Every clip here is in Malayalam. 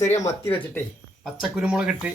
ചെറിയ മത്തി വെച്ചിട്ടേ പച്ചക്കുരുമുളക് ഇട്ട്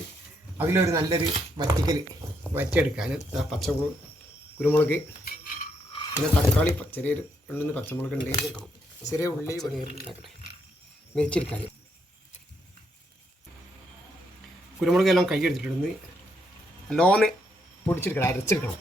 അതിലൊരു നല്ലൊരു വറ്റിക്കൽ വറ്റിയെടുക്കാൻ പച്ചമുളക് കുരുമുളക് പിന്നെ തക്കാളി ചെറിയൊരു രണ്ടുമൂന്ന് പച്ചമുളക് ഉണ്ടെങ്കിൽ വെക്കണം ചെറിയ ഉള്ളി വെളിയിട്ടുണ്ടാക്കട്ടെ മെരിച്ചെടുക്കാൻ കുരുമുളക് എല്ലാം കൈ എടുത്തിട്ടുണ്ട്. നല്ലോന്ന് പൊടിച്ചെടുക്കണം അരച്ചെടുക്കണം.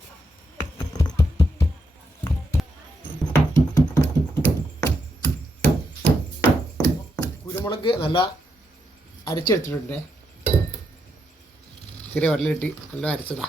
കുരുമുളക് നല്ല അരച്ചെടുത്തിട്ടുണ്ട് ചെറിയ വരലിട്ട് നല്ല അരച്ചതാ.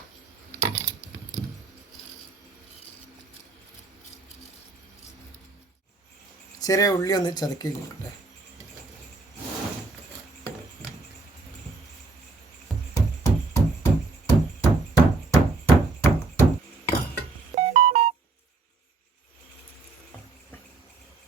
ചെറിയ ഉള്ളി ഒന്ന് ചതക്കി നോക്കട്ടെ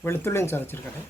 വെളുത്തുള്ളിയും ചതച്ചെടുക്കട്ടെ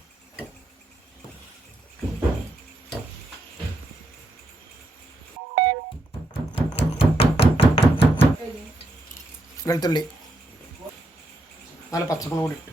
വെളുത്തുള്ളി. നല്ല പച്ചമുളക് കൂടി ഇട്ടു.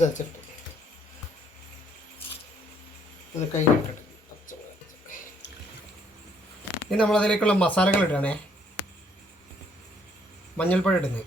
ചതച്ചിട്ട്. ഒന്ന് കഴിഞ്ഞിട്ടിട്ട് ഇനി നമ്മളതിലേക്കുള്ള മസാലകൾ ഇടണേ. മഞ്ഞൾപ്പൊടി ഇടുന്നത്.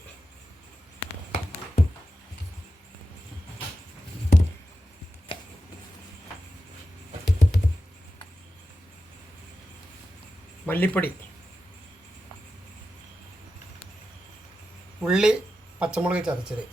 മല്ലിപ്പൊടി ഉള്ളി പച്ചമുളക് ചതച്ചത്.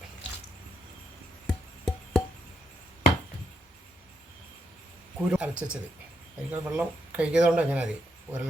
കുരു അരച്ചത്. അതിൽ വെള്ളം കഴുകിയതുകൊണ്ട് അങ്ങനെ മതി ഉരൽ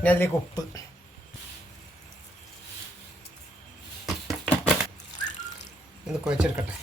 ഇനി അതിലേക്ക് ഉപ്പ്. ഒന്ന് കുഴച്ചെടുക്കട്ടെ.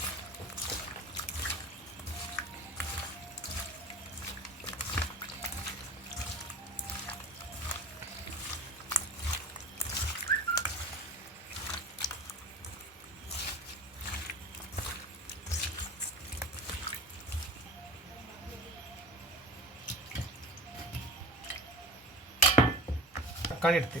തക്കാളി എടുത്ത്.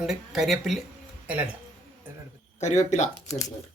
ഉണ്ട് എല്ലാം ഇല ഇടാം. കരിവേപ്പില ചേർക്കുന്നത്.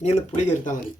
ഇനി ഒന്ന് പുളി ചേർത്താൽ മതി.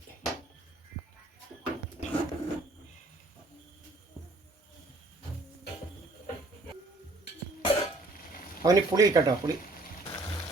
അവന് പുളി വയ്ക്കട്ടോ പുളി.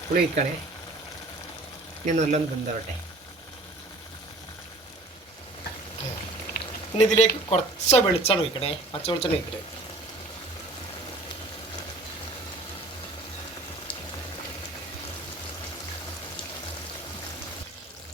പുളി വയ്ക്കണേ ഇനി നല്ലൊന്ന് ബന്ധവട്ടെ ഇനി ഇതിലേക്ക് കുറച്ച് വെളിച്ചെണ്ണ ഒഴിക്കണേ. പച്ച വെളിച്ചെണ്ണ ഒഴിക്കട്ടെ.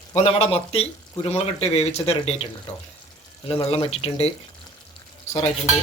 അപ്പോൾ നമ്മുടെ മത്തി കുരുമുളക് ഇട്ട് വേവിച്ചത് റെഡി ആയിട്ടുണ്ട് കേട്ടോ നല്ല വെള്ളം വറ്റിട്ടുണ്ട്. സാറായിട്ടുണ്ട്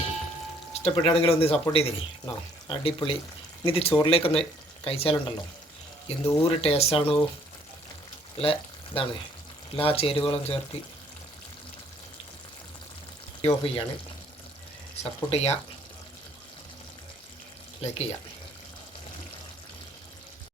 ഇഷ്ടപ്പെട്ടാണെങ്കിൽ ഒന്ന് സപ്പോർട്ട് ചെയ്തിരി. കേട്ടോ അടിപൊളി. ഇനി ഇത് ചോറിലേക്കൊന്ന് കഴിച്ചാലുണ്ടല്ലോ. എന്തോ ഒരു ടേസ്റ്റാണോ നല്ല ഇതാണ്. എല്ലാ ചേരുവകളും ചേർത്ത്. ഓഫ് സപ്പോർട്ട് ചെയ്യുക ലൈക്ക് ചെയ്യുക